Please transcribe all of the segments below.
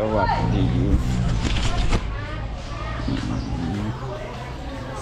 สวัสดี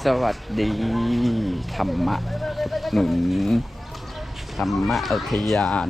สวัสดี ธรรมะหนุน ธรรมะอุทยาน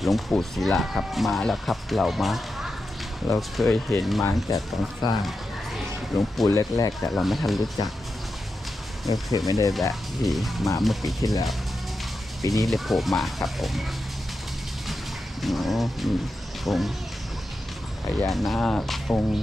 หลวงปู่ศิลาครับมาแล้วครับเรามา เราเคยเห็นมาตั้งแต่ตอนสร้าง หลวงปู่แรกๆ แต่เราไม่ทันรู้จักก็คือไม่ได้แวะที่มาเมื่อปีที่แล้ว ปีนี้เลยโผล่มาครับผมโอ้มีองค์พ ญานาคองค์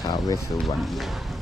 ท้าวเวสสุวรรณ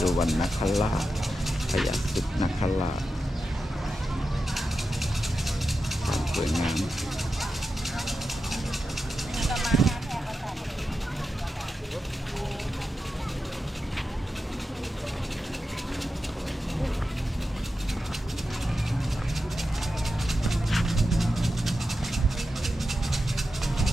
สุวรรณคราชพญาสุนคราชความสวยงาม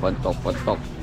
ฝนตกฝนตก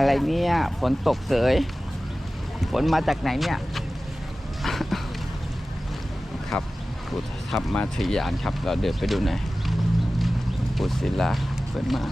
อะไรเนี่ยฝนตกเสยฝนมาจากไหนเนี่ย ครับปูทับมาถือยานครับ เราเดินไปดูหน่อยปูศิลาเปิดมา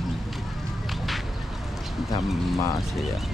ทำมาเสียาน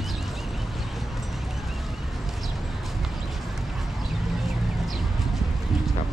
ครับ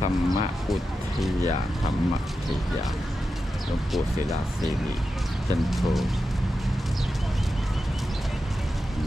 ธรรมอุทยานธรรมอุทยานหลวงปู่ศิลาสิริจันโท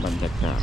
บรรยากาศ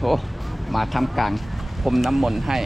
โอ้มาทำกลางพรมน้ำมนต์ให้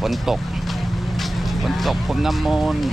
ฝนตกฝนตกพรมน้ำมนต์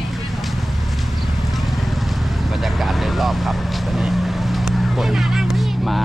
บรรยากาศโดยรอบครับตอนนี้คนมา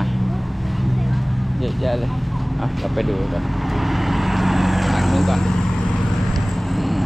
เยอะแยะเลยอะเราไปดูกันทางนู้นก่อนอืม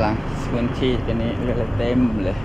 หลัง พื้นที่กันนี้เรียกอะไรเต็มเลย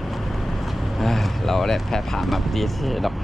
เราได้แพ้ผ่านมาพอดีที่ดอก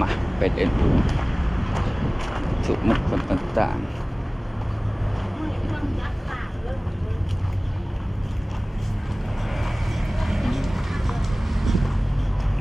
มาเป็นเอ็นดูถูกมุกคนต่างๆ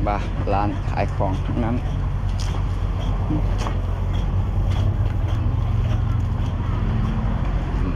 บาร้านขายของทั้งนั้น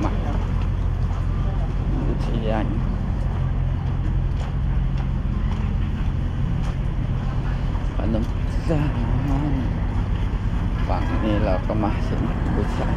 มา อุทยานพนมสารฝั่งนี้เราก็มาถึงบุษา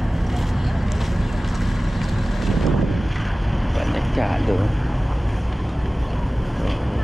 บรรยากาศดูโอ้โห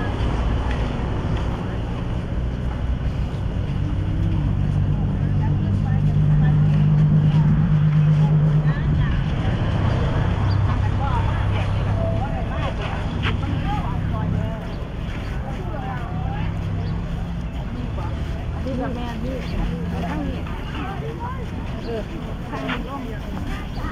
หล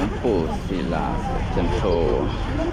วงปู่ศิลาจันโท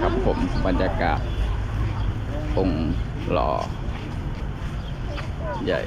ครับผมบรรยากาศองค์หล่อใหญ่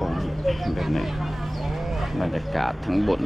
องค์แบบ นี่บรรยากาศทั้งบน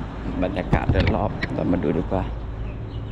ค บรรยากาศโดยรอบ เรามาดูดีกว่า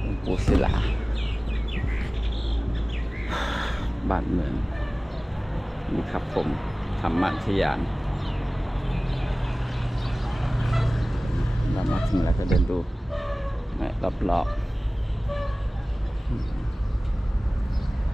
หลวงปู่ศิลาบ้านเมืองนี่ครับผมธรรมทยาน เรามาถึงแล้วก็เดินดูรอบรอบๆ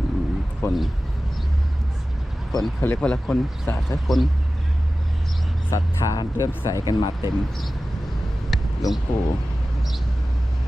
อืมคน คนเขาเรียกว่าละคนสาธุคนศรัทธาเริ่อมใสกันมาเต็ม หลวงปู่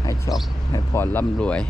ให้โชคให้พรร่ำรวย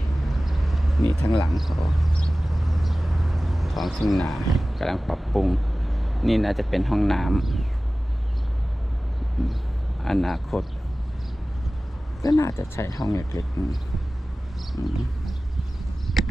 มีทั้งหลังเขาท้องทุ่งนากำลังปรับปรุง นี่น่าจะเป็นห้องน้ำอนาคต ก็น่าจะใช้ห้องเล็กๆ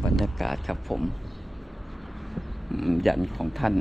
บรรยากาศครับผมอืมยันของท่าน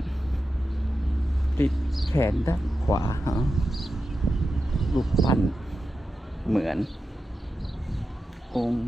ติดแขนด้านขวาฮะรูปปั้นเหมือน องค์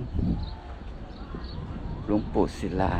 หลวงปู่ศิลา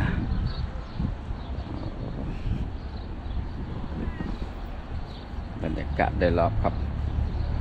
บรรยากาศโดยรอบครับ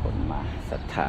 คนมาศรัทธา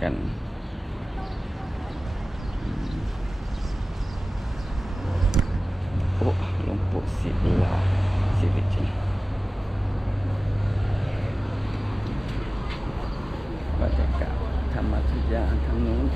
กันโอ้หลวงปู่ศิลาศิริจินบรรยากาศธรรมทุกอย่างทางนู้น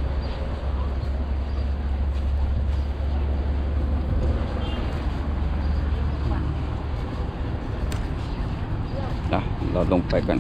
เราเรา ลงไปก่อน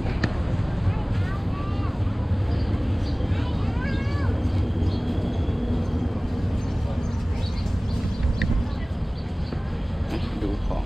ดูของ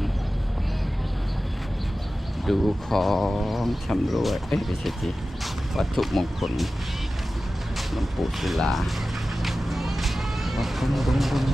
ดูของชำรวยเอ้ยไม่ใช่ทีวัตถุมงคลหลวงปู่ศิลาวัดพนดุงดุง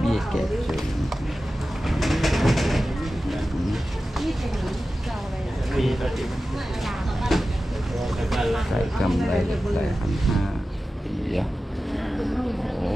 เบี้ยแก่จุนใส่กำไรใส่พันห้าปีอะโอ้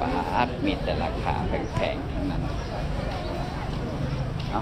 ปาดมีแต่ราคาแพงๆทั้งนั้นเอา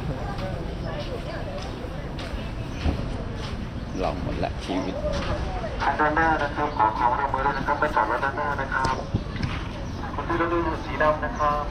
ลองหมดละชีวิตทาด้านหน้านะครับ ขอความร่วมมือด้วยนะครับไปจอดรถด้านหน้านะครับ คนที่รถดูสีดำนะครับ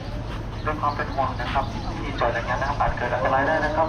ด้วยความเป็นห่วงนะครับที่จอดอย่างนั้นนะครับอาจเกิดอันตรายได้นะครับ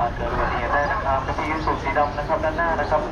อาจเกิดอุบัติเหตุได้นะครับและที่ยูสูสีดำนะครับด้านหน้านะครับ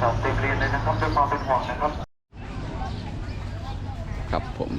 จอดเต็มเรียนเลยนะครับด้วยความเป็นห่วงนะครับ ครับผม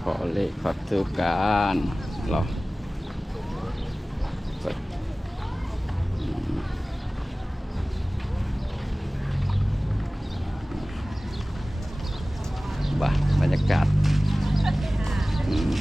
ขอเลขพัตุการรอเปิดอืม บ้าบรรยากาศอืม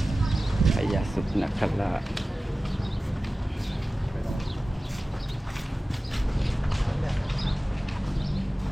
พญาสุนัขราช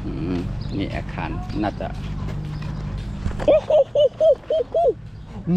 อืมนี่อาคาร น่าจะ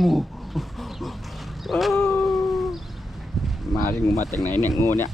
งูเออมาที่งูมาจากไหนเนี่ยงูเนี่ย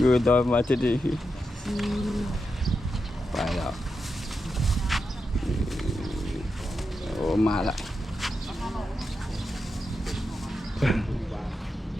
งูดอยมาที่นี่ไปแล้วโอ้ มาละ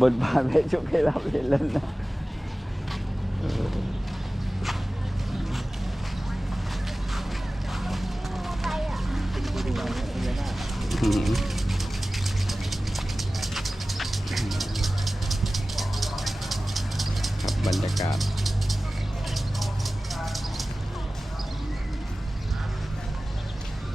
บนบานไม่ชุกให้เราเห็นแล้วนะอืมครับบรรยากาศ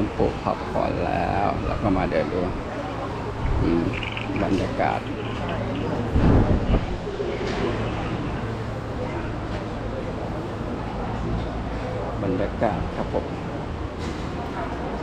ผมปลูกพักผ่อนแล้ว แล้วก็มาเดินดูอืมบรรยากาศบรรยากาศครับผม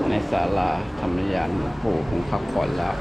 ในศาลาธรรมยานหลวงปู่ผมพักผ่อนแล้ว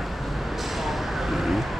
อืม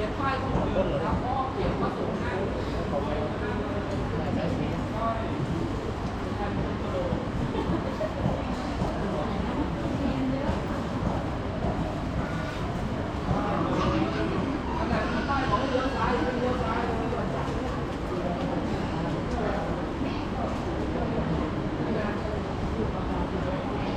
Thank you.